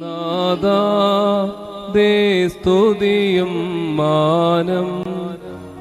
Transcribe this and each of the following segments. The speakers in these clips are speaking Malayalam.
നാദാ ദേ സ്തുതിയും മാനം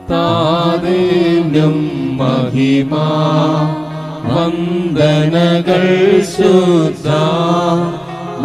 താദേവ്യം മഹിമ വന്ദനകൾ ശുദ്ധ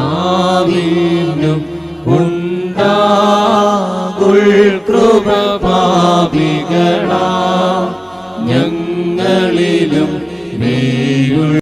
നാവിനും ഉണ്ടാകുൾ കൃപ പാപികളാ ഞങ്ങളിലും മേയുൾ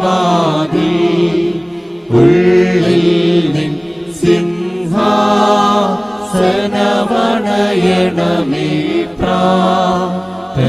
വാതിൽ ഉള്ളിൽ നിൻ സിംഹാസനമണയണമേ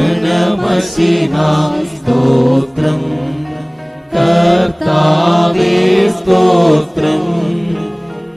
പ്രാണമശിഹ സ്തോത്രം കർത്താവേ സ്തോത്രം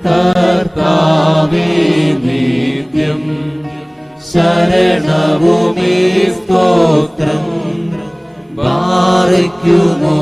കർത്താവേ നിത്യം ശരണഭൂമി സ്തോത്രം ബാധിക്കുമോ